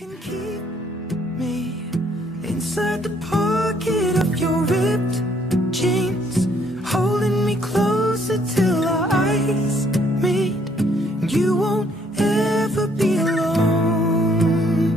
can keep me inside the pocket of your ripped jeans, holding me closer till our eyes meet. You won't ever be alone.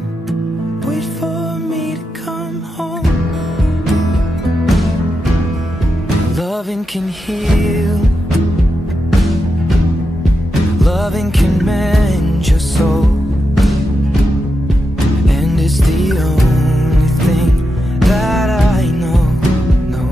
Wait for me to come home. Loving can heal. Loving can the only thing that I know. No.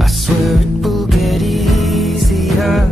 I swear it will get easier.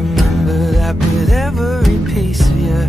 Remember that with every piece of you.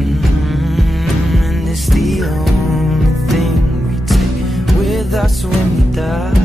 Mm, and it's the only thing we take with us when we die.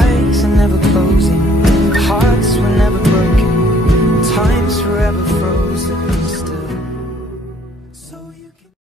eyes are never closing. Hearts